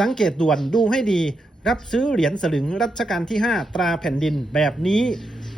สังเกตด่วนดูให้ดี รับซื้อเหรียญสลึงรัชกาลที่ 5 ตราแผ่นดินแบบนี้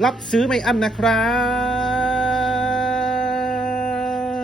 รับซื้อไม่อั้นนะครั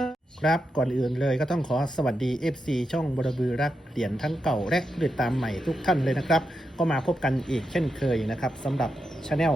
บ ครับก่อนอื่นเลยก็ต้องขอสวัสดี FC ช่องบรบือรักเหรียญทั้งเก่าและผลิตตามใหม่ทุกท่านเลยนะครับ ก็มาพบกันอีกเช่นเคยนะครับสำหรับช anel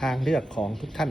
ทางเลือกของทุกท่าน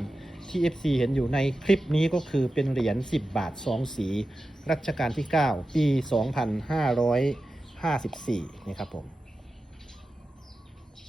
ที่ FC เห็นอยู่ในคลิปนี้ก็คือเป็นเหรียญ10 บาท 2 สี รัชกาลที่ 9 ปี 54 นี่ครับผม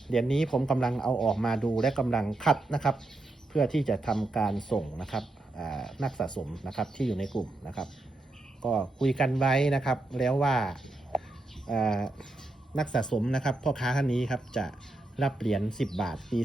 เหรียญนี้ผมกำลังเอาออกมาดูและกำลังคัดนะครับ เพื่อที่จะทำการส่งนะครับนักสะสมนะครับที่อยู่ในกลุ่มนะครับ ก็คุยกันไว้นะครับ แล้วว่านักสะสมนะครับพ่อค้าท่านนี้ครับจะรับเหรียญ10 บาทปี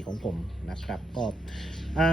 2544 ของผมนะครับ ก็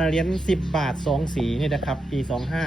เหรียญ10 บาท 2 สีเนี่ยนะครับ ปี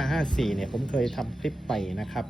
2554 เนี่ยผมเคยทำคลิปไปนะครับ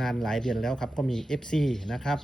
นานหลายเดือนแล้วครับก็มี FC นะครับ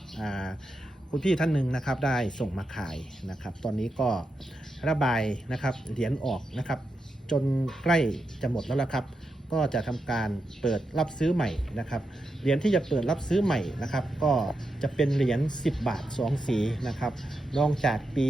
คุณพี่ท่านหนึ่งนะครับได้ส่งมาขายนะครับ ตอนนี้ก็ระบายนะครับเหรียญออกนะครับ จนใกล้จะหมดแล้วละครับ ก็จะทำการเปิดรับซื้อใหม่นะครับเหรียญที่จะเปิดรับซื้อใหม่นะครับ ก็จะเป็นเหรียญ10 บาท 2 สีนะครับรองจากปี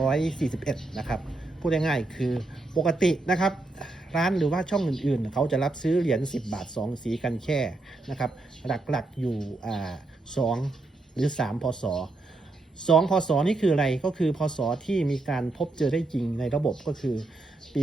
2541 นะครับพูดง่ายๆคือปกตินะครับ ร้านหรือว่าช่องอื่นๆ เขาจะรับซื้อเหรียญ10 บาท 2 สีกันแค่นะครับหลักๆอยู่สอ่า2หรือ 3 พศ2พศนี่คืออะไรก็คือพศที่มีการพบเจอได้จริงในระบบก็คือปี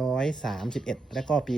2531 และก็ปี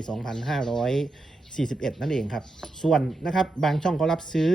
2541 นั่นเองครับ ส่วนนะครับบางช่องก็รับซื้อ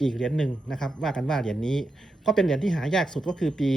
อีกเหรียญหนึ่งนะครับว่ากันว่าเหรียญนี้ก็เป็นเหรียญที่หายากสุดก็คือปี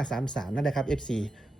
2533 นั่นแหละครับ FC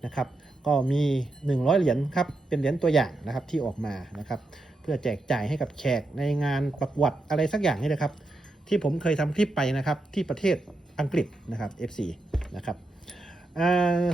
นะครับ ก็มี 100 เหรียญครับ เป็นเหรียญตัวอย่างนะครับที่ออกมานะครับ เพื่อแจกจ่ายให้กับแขกในงานประกวดอะไรสักอย่างนี่นะครับ ที่ผมเคยทำคลิปไปนะครับที่ประเทศอังกฤษนะครับ FC นะครับ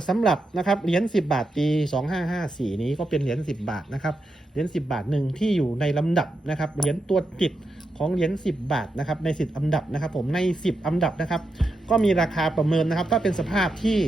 สำหรับนะครับเหรียญ10 บาทปี 2554 นี้ก็เป็นเหรียญ10 บาทนะครับเหรียญ10 บาทหนึ่งที่อยู่ในลำดับนะครับเหรียญตัวจิตของเหรียญ10 บาทนะครับใน 10 อันดับนะครับ ผมใน 10 อันดับนะครับ ก็มีราคาประเมินนะครับ ถ้าเป็นสภาพที่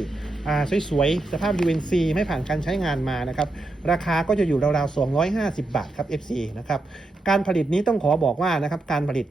สวยๆ สภาพ UNC ไม่ผ่านการใช้งานมานะครับ ราคาก็จะอยู่ราวๆ 250 บาทครับ FC นะครับ การผลิตนี้ต้องขอบอกว่านะครับ การผลิต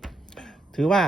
ถือว่า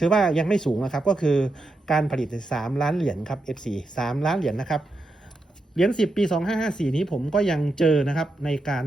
ถือว่ายังไม่สูงนะครับ ก็คือการผลิต 3 ล้านเหรียญครับ FC 3 ล้านเหรียญนะครับ เหรียญ10 ปี 2554 นี้ผมก็ยังเจอนะครับในการ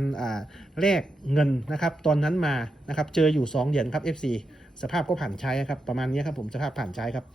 แลกเงินนะครับ ตอนนั้นมานะครับ เจออยู่ 2 เหรียญครับ FC สภาพก็ผ่านใช้ครับ ประมาณนี้ครับผม สภาพผ่านใช้ครับ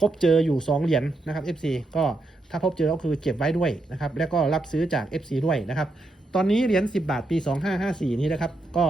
พบเจออยู่ 2 เหรียญนะครับ FC ก็ถ้าพบเจอก็คือเก็บไว้ด้วยนะครับ แล้วก็รับซื้อจาก FC ด้วยนะครับ ตอนนี้เหรียญ10 บาทปี 2554 นี้นะครับ ก็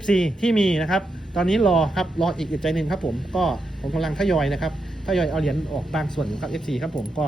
FC ที่มีนะครับ ตอนนี้รอครับรออีกอึดใจหนึ่งครับผมก็ผมกำลังทยอยนะครับทยอยเอาเหรียญออกบางส่วนอยู่ครับ FC ครับผมก็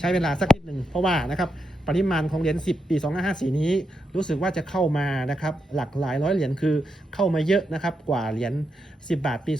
ใช้เวลาสักนิดหนึ่งเพราะว่านะครับ ปริมาณของเหรียญ10 ปี 2554 นี้ รู้สึกว่าจะเข้ามานะครับหลักหลายร้อยเหรียญคือเข้ามาเยอะนะครับกว่าเหรียญ10 บาทปี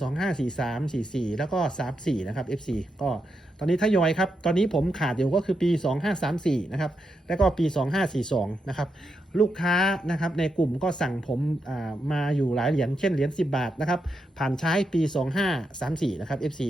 2543 44 แล้วก็ 34 นะครับ FC ก็ตอนนี้ทยอยครับ ตอนนี้ผมขาดอยู่ก็คือปี 2534 นะครับ แล้วก็ปี 2542 นะครับ ลูกค้านะครับในกลุ่มก็สั่งผมมาอยู่หลายเหรียญเช่นเหรียญ10 บาทนะครับผ่านใช้ปี 2534 นะครับ FC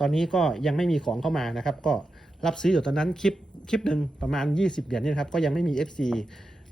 ตอนนี้ก็ยังไม่มีของเข้ามานะครับก็ รับซื้ออยู่ตอนนั้นคลิปคลิปหนึ่งประมาณ 20 เหรียญนี่นครับก็ยังไม่มี FC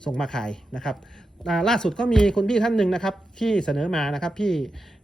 ส่งมาขายนะครับล่าสุดก็มีคุณพี่ท่านหนึ่งนะครับที่เสนอมานะครับพี่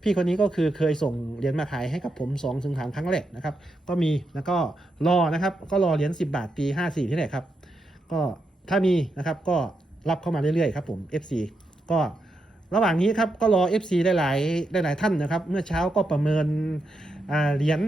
พี่คนนี้ก็คือเคยส่งเหรียญมาขายให้กับผม2องถึงสามครั้งแรกนะครับ ก็มีแล้วก็รอนะครับก็รอเหรียญ10 บาทปี54ที่ไหนครับก็ถ้ามีนะครับก็รับเข้ามาเรื่อยๆครับผม FC ก็ระหว่างนี้ครับก็รอ FC ได้หลายได้หลายท่านนะครับ เมื่อเช้าก็ประเมินเหรียญ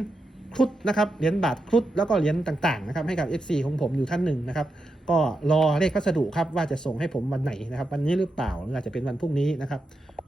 ครุฑนะครับเหรียญบาทครุฑแล้วก็เหรียญต่างๆนะครับให้กับ FC ของผมอยู่ท่านหนึ่งนะครับก็รอเลขพัสดุครับว่าจะส่งให้ผมวันไหนนะครับวันนี้หรือเปล่าหรืออาจจะเป็นวันพรุ่งนี้นะครับ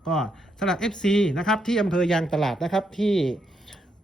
ก็สำหรับ FC นะครับที่อำเภอยางตลาดนะครับที่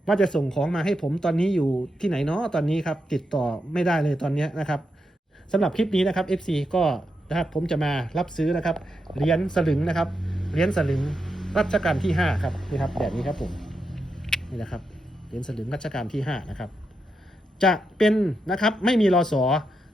ว่าจะส่งของมาให้ผมตอนนี้อยู่ที่ไหนเนาะตอนนี้ครับติดต่อไม่ได้เลยตอนนี้นะครับสำหรับคลิปนี้นะครับ FC ก็นะครับผมจะมารับซื้อนะครับเหรียญสลึงนะครับเหรียญสลึงรัชกาลที่ 5 ครับนี่ครับแบบนี้ครับผมนี่นะครับ เหรียญสลึงรัชกาลที่ 5 นะครับ จะเป็นนะครับไม่มีรอสอ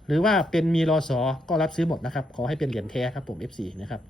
หรือว่าเป็นมีรอสอก็รับซื้อหมดนะครับ ขอให้เป็นเหรียญแท้ครับผม FC นะครับ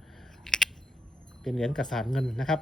เป็นเหรียญกระสานเงินนะครับ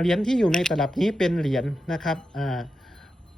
เหรียญที่อยู่ในตลับนี้เป็นเหรียญนะครับ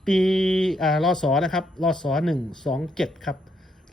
ปีรอสอนะครับรอสอหนึ่งสองเจ็ดครับ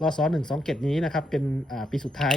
รอสอหนึ่งสองเกตนี้นะครับเป็นปีสุดท้าย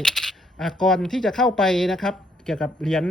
ก่อนที่จะเข้าไปนะครับ เกี่ยวกับเหรียญ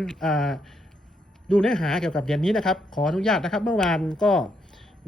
ดูเนื้อหาเกี่ยวกับเหรียญนี้นะครับ ขออนุญาตนะครับ เมื่อวานก็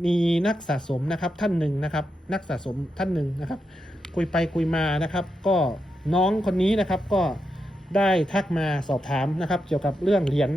มีนักสะสมนะครับท่านหนึ่งนะครับ นักสะสมท่านหนึ่งนะครับ คุยไปคุยมานะครับ ก็น้องคนนี้นะครับก็ได้ทักมาสอบถามนะครับ เกี่ยวกับเรื่องเหรียญ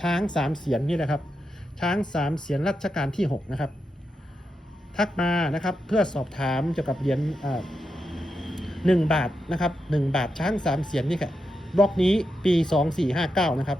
ช้างสามเสียนนี่นะครับ ช้างสามเสียนรัชกาลที่หกนะครับทักมานะครับเพื่อสอบถามเกี่ยวกับเหรียญหนึ่งบาทนะครับหนึ่งบาทช้างสามเสียนนี่ค่ะบล็อกนี้ปีสองสี่ห้าเก้านะครับ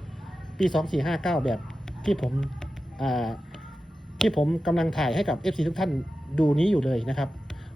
ปีสองสี่ห้าเก้าแบบที่ผมอ่า ที่ผมกำลังถ่ายให้กับ FC ทุกท่านดูนี้อยู่เลยนะครับ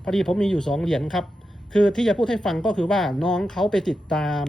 พอดีผมมีอยู่ 2 เหรียญครับ คือที่จะพูดให้ฟังก็คือว่าน้องเขาไปติดตาม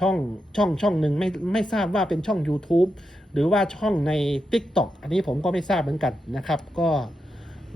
ช่องช่องช่องหนึ่งไม่ไม่ทราบว่าเป็นช่อง YouTube หรือว่าช่องใน TikTok อันนี้ผมก็ไม่ทราบเหมือนกันนะครับ ก็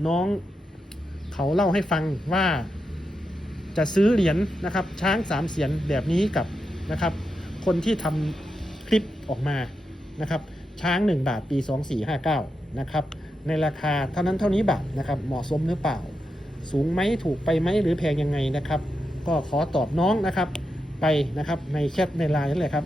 น้องเขาเล่าให้ฟังว่าจะซื้อเหรียญนะครับ ช้างสามเสียนแบบนี้กับนะครับ คนที่ทำคลิปออกมานะครับ ช้าง 1 บาทปี 2459 นะครับ ในราคาเท่านั้นเท่านี้บาทนะครับ เหมาะสมหรือเปล่า สูงไหมถูกไปไหมหรือแพงยังไงนะครับ ก็ขอตอบน้องนะครับ ไปนะครับในแชทในไลน์นั่นแหละครับ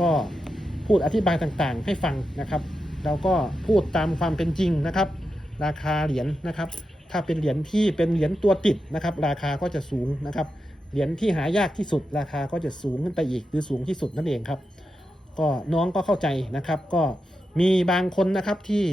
ก็พูดอธิบายต่างๆ ให้ฟังนะครับเราก็พูดตามความเป็นจริงนะครับ ราคาเหรียญนะครับ ถ้าเป็นเหรียญที่เป็นเหรียญตัวติดนะครับ ราคาก็จะสูงนะครับ เหรียญที่หายากที่สุด ราคาก็จะสูงขึ้นไปอีกหรือสูงที่สุดนั่นเองครับ ก็น้องก็เข้าใจนะครับ ก็มีบางคนนะครับที่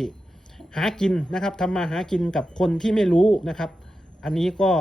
หากินนะครับทำมาหากินกับคนที่ไม่รู้นะครับ อันนี้ก็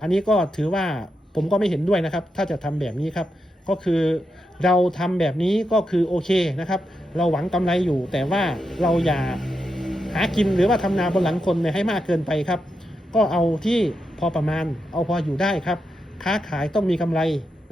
อันนี้ก็ถือว่าผมก็ไม่เห็นด้วยนะครับ ถ้าจะทำแบบนี้ครับ ก็คือเราทำแบบนี้ก็คือโอเคนะครับ เราหวังกำไรอยู่ แต่ว่าเราอย่าหากินหรือว่าทำนาบนหลังคนเนี่ยให้มากเกินไปครับ ก็เอาที่พอประมาณเอาพออยู่ได้ครับ ค้าขายต้องมีกำไร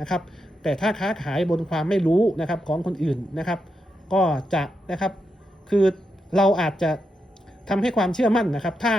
นะครับ แต่ถ้าค้าขายบนความไม่รู้นะครับของคนอื่นนะครับ ก็จะนะครับคือเราอาจจะ ทำให้ความเชื่อมั่นนะครับ ถ้า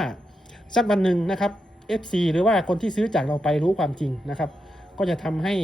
สักวันหนึ่งนะครับ FC หรือว่าคนที่ซื้อจากเราไปรู้ความจริงนะครับ ก็จะทำให้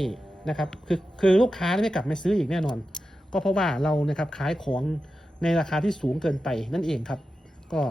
นะครับคือคือลูกค้าไม่กลับมาซื้ออีกแน่นอน ก็เพราะว่าเรานะครับขายของในราคาที่สูงเกินไปนั่นเองครับ ก็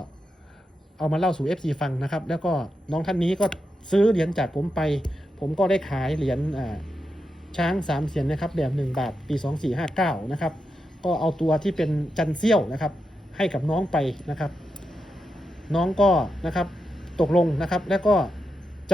เอามาเล่าสู่ FC ฟังนะครับ แล้วก็น้องท่านนี้ก็ซื้อเหรียญจากผมไป ผมก็ได้ขายเหรียญช้างสามเสียนนะครับแบบหนึ่งบาทปี2459นะครับ ก็เอาตัวที่เป็นจันเซี่ยวนะครับ ให้กับน้องไปนะครับ น้องก็นะครับตกลงนะครับ แล้วก็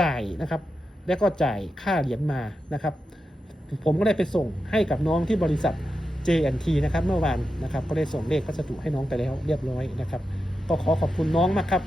จ่ายนะครับ แล้วก็จ่ายค่าเหรียญมานะครับ ผมก็ได้ไปส่งให้กับน้องที่บริษัท JNT นะครับเมื่อวานนะครับ ก็ได้ส่งเลขพัสดุให้น้องไปแล้วเรียบร้อยนะครับ ก็ขอขอบคุณน้องมากครับ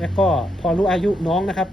และก็พอรู้อายุน้องนะครับ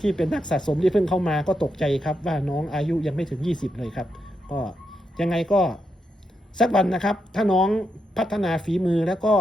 ที่เป็นนักสะสมที่เพิ่งเข้ามาก็ตกใจครับ ว่าน้องอายุยังไม่ถึง 20 เลยครับ ก็ยังไงก็สักวันนะครับ ถ้าน้องพัฒนาฝีมือแล้วก็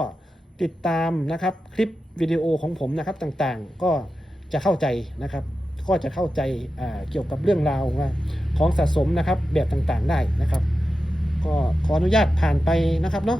ติดตามนะครับคลิป วิดีโอของผมนะครับต่างๆ ก็จะเข้าใจนะครับ ก็จะเข้าใจาเกี่ยวกับเรื่องราวของสะสมนะครับแบบต่างๆได้นะครับ ก็ขออนุญาตผ่านไปนะครับเนาะ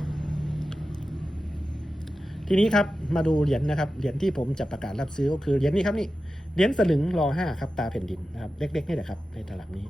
ทีนี้ครับมาดูเหรียญนะครับเหรียญที่ผมจะประกาศรับซื้อก็คือเหรียญนี้ครับนี่เหรียญสลึงรอห้าครับตาแผ่นดินนะครับเล็กๆนี่แหละครับในตลับนี้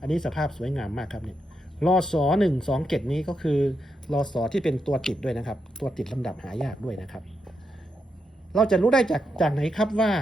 อันนี้สภาพสวยงามมากครับเนี่ยรอสอหนึ่งสองเกตนี้ก็คือรอสอที่เป็นตัวติดด้วยนะครับ ตัวติดลำดับหายากด้วยนะครับ เราจะรู้ได้จากจากไหนครับว่า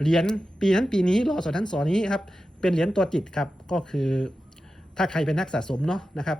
เหรียญปีนั้นปีนี้รอสอทั้นสอนี้ครับเป็นเหรียญตัวติดครับก็คือถ้าใครเป็นนักสะสมเนาะนะครับ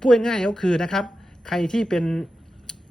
พูดง่ายก็คือนะครับ ใครที่เป็น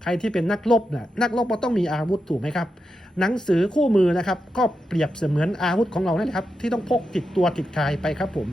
ใครที่เป็นนักรบนะนักรบก็ต้องมีอาวุธถูกไหมครับ หนังสือคู่มือนะครับ ก็เปรียบเสมือนอาวุธของเรานั่นแหละครับ ที่ต้องพกติดตัวติดกายไปครับผม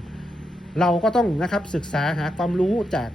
เราก็ต้องนะครับศึกษาหาความรู้จาก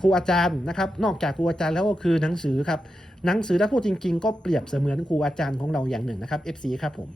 ครูอาจารย์นะครับ นอกจากครูอาจารย์แล้วก็คือหนังสือครับ หนังสือถ้าพูดจริง ๆ ก็เปรียบเสมือนครูอาจารย์ของเราอย่างหนึ่งนะครับ FC ครับผม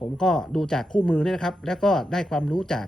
ผมก็ดูจากคู่มือเนี่ยนะครับ แล้วก็ได้ความรู้จาก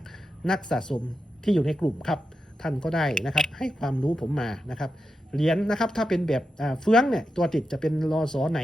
นักสะสมที่อยู่ในกลุ่มครับ ท่านก็ได้นะครับ ให้ความรู้ผมมานะครับ เหรียญนะครับ ถ้าเป็นแบบเฟืองเนี่ย ตัวติดจะเป็นรอสอไหน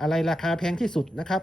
อะไรราคาแพงที่สุดนะครับ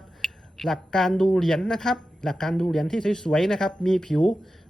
หลักการดูเหรียญนะครับ หลักการดูเหรียญที่สวยๆนะครับ มีผิว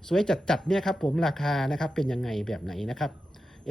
สวยจัดๆเนี่ยครับผมราคานะครับเป็นยังไงแบบไหนนะครับ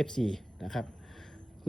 FC นะครับ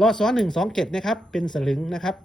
รอสอหนึ่งสองเกตนะครับเป็นสลึงนะครับ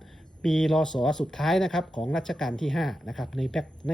ปีรอสอสุดท้ายนะครับของรัชกาลที่5นะครับในแบ็คใน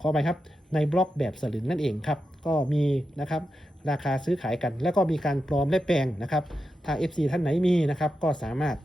ขอไปครับในบล็อกแบบสลึงนั่นเองครับก็มีนะครับราคาซื้อขายกัน แล้วก็มีการปลอมและแปลงนะครับถ้า FC ท่านไหนมีนะครับก็สามารถ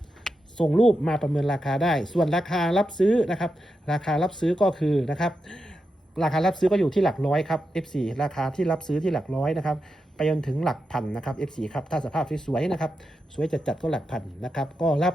ส่งรูปมาประเมินราคาได้ ส่วนราคารับซื้อนะครับราคารับซื้อก็คือนะครับราคารับซื้อก็อยู่ที่หลักร้อยครับ F4 ราคาที่รับซื้อที่หลักร้อยนะครับ ไปจนถึงหลักพันนะครับ F4 ครับ ถ้าสภาพสวยๆนะครับ สวยจัดๆก็หลักพันนะครับ ก็รับ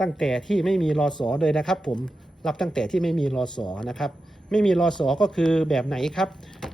ตั้งแต่ที่ไม่มีรอสอเลยนะครับ ผม รับตั้งแต่ที่ไม่มีรอสอนะครับ ไม่มีรอสอก็คือแบบไหนครับ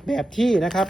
แบบที่นะครับ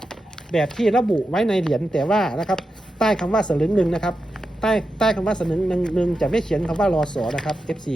แบบที่ระบุไว้ในเหรียญแต่ว่านะครับ ใต้คำว่าสลึงหนึ่งนะครับ ใต้ใต้คำว่าสลึงหนึ่งหนึ่งจะไม่เขียนคำว่ารอสอนะครับ FC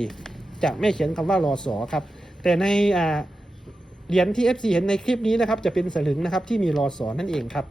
จะไม่เขียนคำว่ารอสอครับ แต่ในอ่าเหรียญที่ FC เห็นในคลิปนี้นะครับ จะเป็นสลึงนะครับที่มีรอสอนั่นเองครับ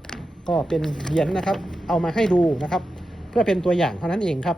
ก็เป็นเหรียญนะครับ เอามาให้ดูนะครับ เพื่อเป็นตัวอย่างเท่านั้นเองครับ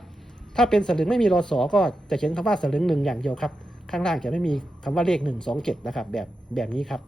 ถ้าเป็นสลึงไม่มีรอสอก็จะเขียนคำว่าสลึงหนึ่งอย่างเดียวครับ ข้างล่างจะไม่มีคำว่าเลขหนึ่งสองเจ็ดนะครับ แบบแบบนี้ครับ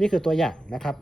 นี่คือตัวอย่างนะครับ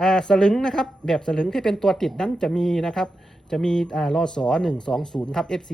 อ่าสลึงนะครับ แบบสลึงที่เป็นตัวติดนั้นจะมีนะครับ จะมีอ่ารอสอหนึ่งสองศูนย์ครับ FC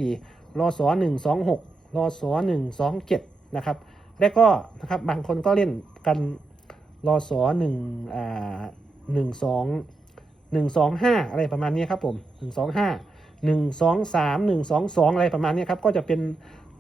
รอสอหนึ่งสองหกรอสอหนึ่งสองเจ็ดนะครับ และก็นะครับบางคนก็เล่นกันรอสอหนึ่งอ่าหนึ่งสอง หนึ่งสองห้าอะไรประมาณนี้ครับผมหนึ่งสองห้าหนึ่งสองสามหนึ่งสองสองอะไรประมาณนี้ครับก็จะเป็น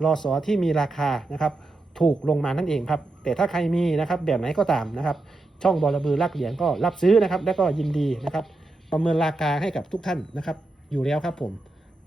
รอสอที่มีราคานะครับถูกลงมานั่นเองครับ แต่ถ้าใครมีนะครับแบบไหนก็ตามนะครับ ช่องบอระบือลักเหรียญก็รับซื้อนะครับ และก็ยินดีนะครับ ประเมินราคาให้กับทุกท่านนะครับ อยู่แล้วครับผม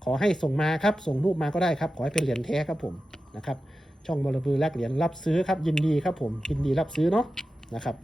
ขอให้ส่งมาครับส่งรูปมาก็ได้ครับ ขอให้เป็นเหรียญแท้ครับผมนะครับ ช่องบอระบือแลกเหรียญรับซื้อครับ ยินดีครับผมยินดีรับซื้อเนาะนะครับ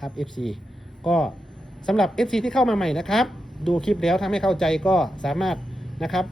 ครับ FC ก็สำหรับ FC ที่เข้ามาใหม่นะครับ ดูคลิปแล้วถ้าไม่เข้าใจก็สามารถนะครับ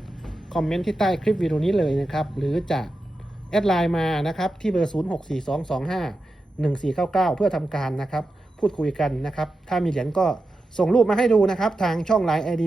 คอมเมนต์ที่ใต้คลิปวิดีโอนี้เลยนะครับ หรือจะแอดไลน์มานะครับ ที่เบอร์ 0642251499 เพื่อทำการนะครับ พูดคุยกันนะครับ ถ้ามีเหรียญก็ส่งรูปมาให้ดูนะครับ ทางช่องไลน์ ID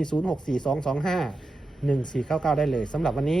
0642251499 ได้เลยสำหรับวันนี้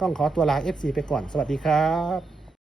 ก้องขอตัวลา FC ไปก่อน สวัสดีครับ